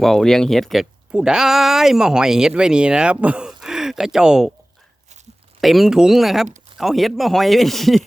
เว้าเลี้ยงเห็ดกับผู้ได้มาหอยเห็ดไว้นี่นะครับ ก็เจ้าเต็มถุงนะครับ เอาเห็ดมาหอยไว้นี่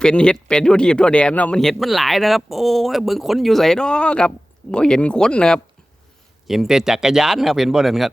เป็นเห็ดเป็นทั่วทีบทั่วแดนเนาะมันเห็ดมันหลายนะครับ โอ้ยเบิ่งคนอยู่ใส่เนาะครับบ่เห็นคนนะครับ เห็นแต่จักรยานครับเห็นบ่นั่นครับ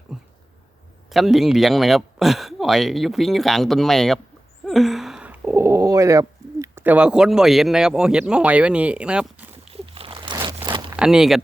คันลิงเลียงนะครับหอยยู่พิงอยู่ขางต้นไม้ครับ โอ้ยนะครับแต่ว่าคนบ่เห็นนะครับเอาเห็ดมาหอยไว้นี่นะครับ อันนี้ก็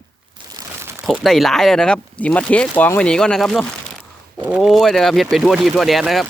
โถได้หลายเลยนะครับที่มาเทกองไว้นี่ก็นะครับเนาะโอ้ยนะครับเห็ดไปทั่วที่ทั่วแดนนะครับ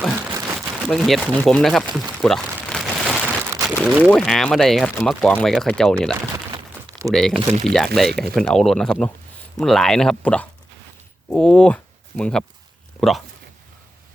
เบิ่งเห็ดของผมนะครับพูดอะโอ้ยหามาได้ครับเอามากองไว้ก็ข้าเจ้านี่แหละผู้ใดกันเพิ่นที่อยากได้ก็ให้เพิ่นเอาโดนนะครับเนาะมันหลายนะครับพูดอะโอ้ยมึงครับพูดอะ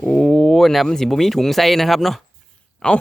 โอ้ยนะมันสิบ่มีถุงใส่นะครับเนาะเอา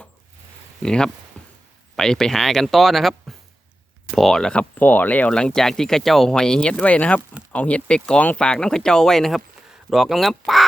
นี่ครับ ไปไปหากันต่อนะครับ พ่อแล้วครับพ่อแล้วหลังจากที่ข้าเจ้าหอยเห็ดไว้นะครับ เอาเห็ดไปกองฝากน้ำข้าเจ้าไว้นะครับ ดอกงามๆป้า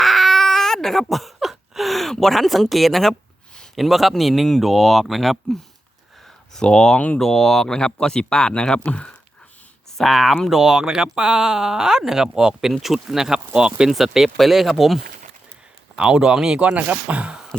ดนะครับบ่ทันสังเกตนะครับ เห็นบ่ครับนี่หนึ่งดอกนะครับสองดอกนะครับ ก็สิปาดนะครับสามดอกนะครับป้าดนะครับ ออกเป็นชุดนะครับ ออกเป็นสเต็ปไปเลยครับ ผม เอาดอกนี้ก่อนนะครับ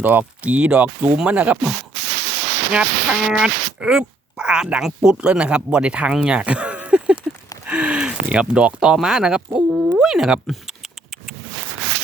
ดอกกีดอกจูมมันนะครับงัดงัดอึบ ปาดังปุดเลยนะครับบ่ได้ทางยากนี่ครับดอกต่อมานะครับโอ้ยนะครับ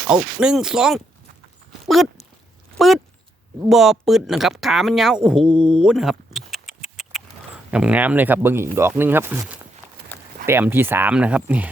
เอาหนึ่งสองปืดปืดบ่ปืดนะครับ ขามันยาวโอ้โหนะครับงามๆเลยครับเบิ้งอีกดอกหนึงครับ แต้มที่สามนะครับนี่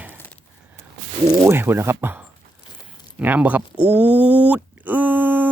โอ้ยคุณนะครับงามบ่ครับอู้ดอื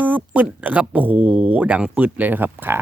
อปึดนะครับโอ้โหดังปึดเลยครับขา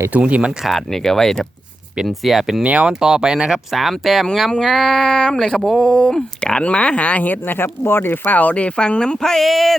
อ้ทุงที่มันขาดเนี่ยก็ไว้ถ้าเป็นเสียเป็นแนวมันต่อไปนะครับสามแต้มงามๆเลยครับผม การมาหาเห็ดนะครับบอดี้เฝ้าได้ฟังน้ำไผ่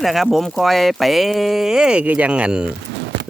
นะครับ ผมคอยไปคือยังงัน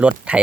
รถไถ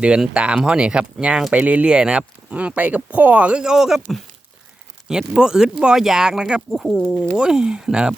เดินตามเขาเนี่ยครับย่างไปเรื่อยๆนะครับไปกับพ่อก็โอครับเห็ดบ่อึดบ่อยากนะครับโอ้โหนะครับ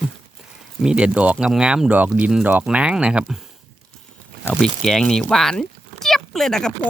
มีแต่ดอกงามๆดอกดินดอกนางนะครับ เอาไปแกงนี่หวาน เลยนะครับผ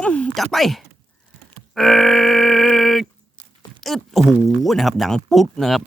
มจัดไปเอออึดโอ้โหนะครับ ดังปุ๊ดนะครับ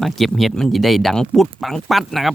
มาเก็บเห็ดมันจะได้ดังปุ๊ดปังปัดนะครับ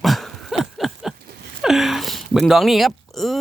เบิ่งดอกนี่ครับอึ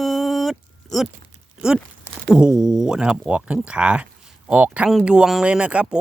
ดอึดอึดโอ้โหนะครับ ออกทั้งขา ออกทั้งยวงเลยนะครับผ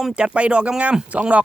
มจัดไปดอกงามๆสองดอก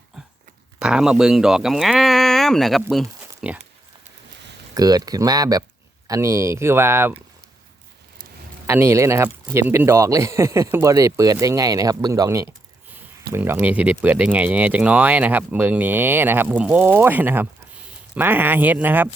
พามาเบิ่งดอกงามๆนะครับเบิ่งเนี่ย เกิดขึ้นมาแบบอันนี้คือว่า อันนี้เลยนะครับ เห็นเป็นดอกเลย บ่ได้เปิดได้ง่ายนะครับเบิ่งดอกนี้เบิ่งดอกนี้สิได้เปิดได้ไงยังไงจังน้อยนะครับเบิ่งนี้นะครับ ผมโอ้ยนะครับ มาหาเห็ดนะครับ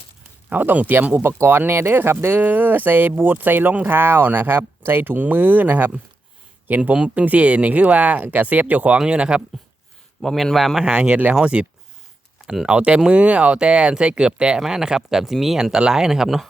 เขาต้องเตรียมอุปกรณ์เนี่ยเด้อครับ เด้อใส่บูทใส่รองเท้านะครับ ใส่ถุงมือนะครับ เห็นผมเป็นสินี่คือว่ากะเซฟเจ้าของอยู่นะครับบ่แม่นว่ามาหาเห็ดแล้วเฮาสิเอาแต่มือเอาแต่ใส่เกือบแตะมานะครับกับสิมีอันตรายนะครับเนาะ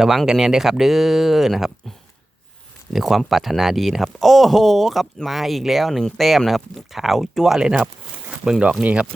ระวังกันเนี่ยด้วยครับเด้อนะครับด้วยความปรารถนาดีนะครับ โอ้โหครับมาอีกแล้วหนึ่งแต้มนะครับ ขาวจั่วเลยนะครับ เบิ่งดอกนี้ครับ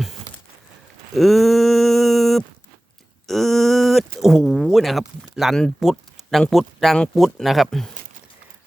อืบอืดโอ้โหนะครับลันปุดดังปุดดังปุดนะครับ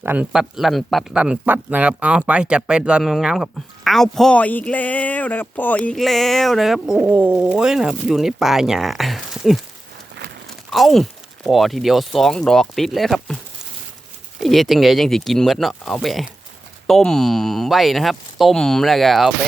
ลันปัดลันปัดลันปัดนะครับ เอาไปจัดไปตอนงามๆครับ เอาพ่ออีกแล้วนะครับ พ่ออีกแล้วนะครับ โอ้ยนะครับ อยู่ในป่าหญ้าเอา อทีเดียวสองดอกติดเลยครับเย่จังเดจังสิกินเมดเนาะเอาไปต้มไว้นะครับ ต้มแล้วก็เอาไป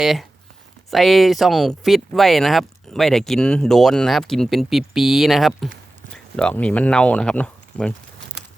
ใส่ซ่องฟิตไว้นะครับ ไว้แต่กินโดนนะครับ กินเป็นปีๆนะครับ ดอกนี่มันเน่านะครับเนาะเบิ่ง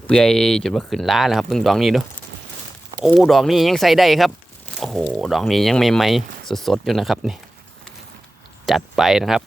เปื่อยจนว่าขึ้นล้าแล้วครับเบิ่งดอกนี้ดูโอ้ดอกนี้ยังใส่ได้ครับโอ้โหดอกนี้ยังใหม่ๆสดๆอยู่นะครับนี่ จัดไปนะครับ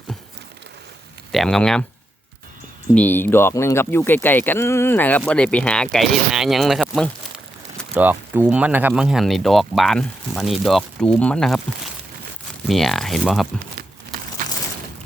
แต้มงามๆ นี่อีกดอกหนึงครับอยู่ใกล้ๆกันนะครับว่าได้ไปหาไก่หายังนะครับมึงดอกจูมมันนะครับมึงหันนี่ดอกบานมานี่ดอกจูมมันนะครับ เนี่ยเห็นบ่ครับ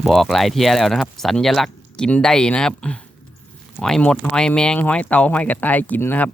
บอกหลายเทียแล้วนะครับ สัญลักษณ์กินได้นะครับหอยหมดหอยแมงหอยเต่าหอยกระต่ายกินนะครับ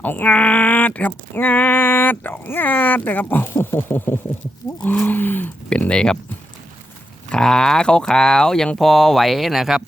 เอางาดครับงาดเอางาดนะครับเป็นไงครับ ขาขาวๆยังพอไหวนะครับ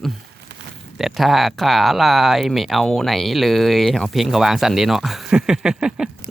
แต่ถ้าขาลายไม่เอาไหนเลยเอาเพลงเขาวางสั่นเดีเนาะ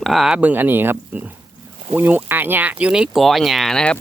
อ่าบึงอันนี้ครับอุยุอะญะอยู่ในกอหญ้านะครับ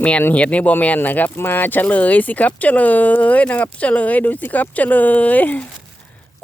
แมนเห็ดนี่บ่แมนนะครับ มาเฉลยสิครับเฉลยนะครับ เฉลยดูสิครับเฉลย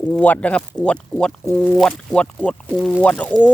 กวดนะครับ กวดกวดกวดกวดกวดกวด โอ้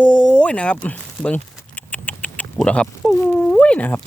ยนะครับเบิ้งกูนะครับโอ้ยนะครับ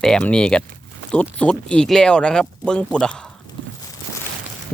แต้มนี่ก็สุดสุดๆอีกแล้วนะครับ เบิ้งปุดอะ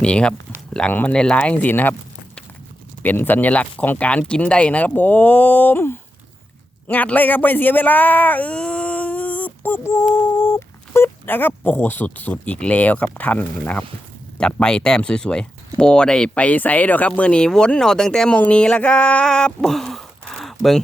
นี่ครับ หลังมันลายๆจริงๆนะครับ เป็นสัญลักษณ์ของการกินได้นะครับผมงัดเลยครับไม่เสียเวลาเออปุ๊บปุ๊บปึ๊ดนะครับโอ้โหสุดๆอีกแล้วครับท่านนะครับ จัดไปแต้มสวยๆโบได้ไปใส่ดอกครับมือนี้วนเอาตั้งแต่มองนี้แล้วครับเบิ้ง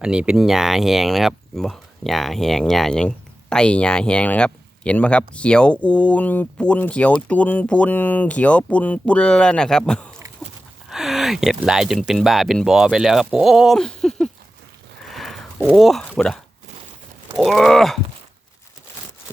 อันนี้เป็นหญ้าแห้งนะครับหญ้าแห้งหญ้ายังไต้หญ้าแห้งนะครับ เห็นไหมครับ เขียวอูนปุนเขียวจุนพุนเขียวปุนปุนแล้วนะครับ เห็ดลายจนเป็นบ้าเป็นบอไปแล้วครับผมโอ้ปวดอะโอ้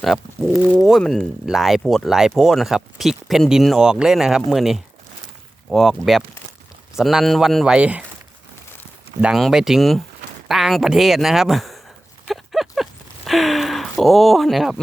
นะครับโอ้ยมันหลายโพดหลายโพดนะครับพลิกแผ่นดินออกเลยนะครับมื่อนี้ออกแบบสนั่นวันไหว ดังไปถึงต่างประเทศนะครับ โอ้นะครับ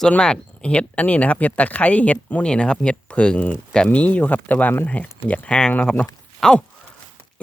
ส่วนมากเห็ดอันนี้นะครับเห็ดตะไคร้เห็ดมูนี่นะครับเห็ดผึ่งกับมีอยู่ครับ แต่ว่ามันแหกอยากห่างนะครับเนาะเอา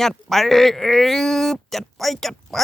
ยัดไปจัดไปจัดไป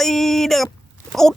เด้อครับปุด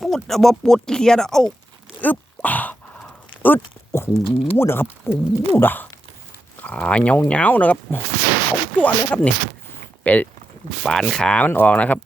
ปุดบ่ปุดเขียดเอาอึบอึดโอ้โหนะครับโอ้โหดะขาเงาเงานะครับเอาจั่วเลยครับนี่ไปฝานขามันออกนะครับ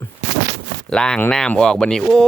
ล่างน้ำออกบันนี้ โอ้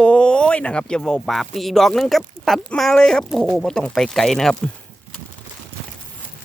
ยนะครับจะเบาปากอีกดอกนึงครับ ตัดมาเลยครับโอ้โหไม่ต้องไปไกลนะครับ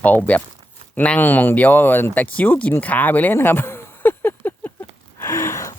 เอาแบบนั่งมองเดียวแต่คิ้วกินขาไปเลยนะครับ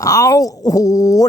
เอาโอ้โห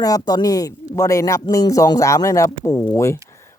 นะครับ ตอนนี้บ่ได้นับหนึ่งสองสามเลยนะครับโอ้ย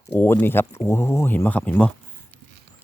โอ้นี่ครับโอ้เห็นบ่ครับเห็นบ่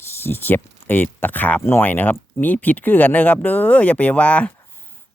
ขี้เข็บไอ้ตะขาบหน่อยนะครับ มีผิดคือกันนะครับ เด้ออย่าไปว่า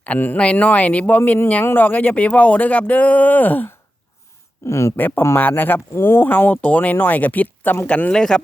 อันน้อยๆนี่บ่มินหยังดอกก็อย่าไปเว้าเด้อครับ เด้อ อืมไปประมาทนะครับงูเห่าตัวน้อยๆกับพิษจำกันเลยครับ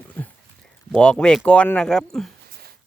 บอกเวก่อนนะครับ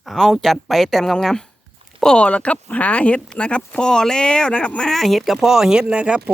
เอาจัดไปเต็มงามๆพ่อแล้วครับ หาเห็ดนะครับพ่อแล้วนะครับ มาเห็ดกับพ่อเห็ดนะครับ ผ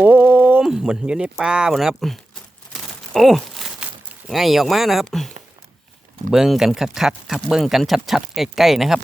มเหมือนอยู่ในป่าหมดนครับ โอ้ง่ายออกมานะครับ เบิ้งกันคักๆครับเบิ้งกันชัดๆใกล้ๆนะครับ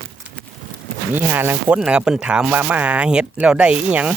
มีหาลังค้นนะครับเพิ่นถามว่ามาหาเห็ดแล้วได้อีหยัง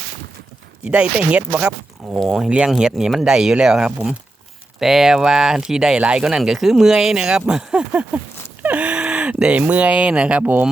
ได้แต่เห็ดบ่ครับ โอ้เลี้ยงเห็ดนี่มันได้อยู่แล้วครับ ผม แต่ว่าที่ได้หลายก็นั่นก็คือเมื่อยนะครับ ได้เมื่อยนะครับ ผม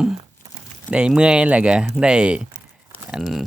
ได้เมื่อยแล้วก็ได้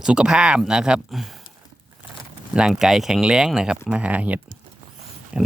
สุขภาพนะครับ ร่างกายแข็งแรงนะครับ มาหาเห็ด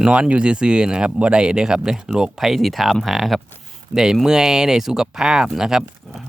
นอนอยู่ซื่อๆนะครับบ่ได้เด้ครับเด้โรคภัยสิถามหาครับ ได้เมื่อยได้สุขภาพนะครับ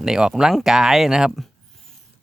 ได้ออกกำลังกายนะครับ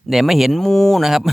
ได้มาเห็นมูนะครับ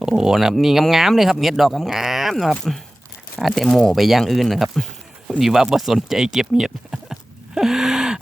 โอ้นะครับนี่งามๆเลยครับเห็ดดอกงามๆนะครับถ้าแต่โมไปอย่างอื่นนะครับดีว่าบ่สนใจเก็บเห็ด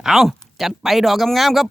เอาจัดไปดอกงามๆครับ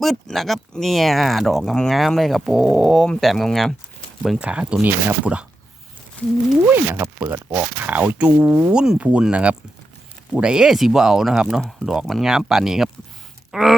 ปึ๊ดนะครับ เนี่ย ดอกงามๆเลยครับผมแต้มงามๆเบิ้งขาตัวนี้นะครับพุทธอุ้ยนะครับ เปิดออกขาวจูนพูนนะครับผู้ใดสิบ่เอานะครับเนาะดอกมันงามป่านนี้ครับ เอิ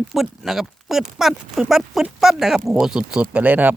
ดปึ๊ดนะครับปึ๊ดปัดปึ๊ดปัดปึ๊ดปัดนะครับโอ้โหสุด ๆ ไปเลยนะครับ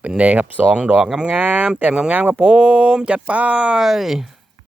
เป็นไงครับสองดอกงามๆแต้มงามๆครับผมจัดไป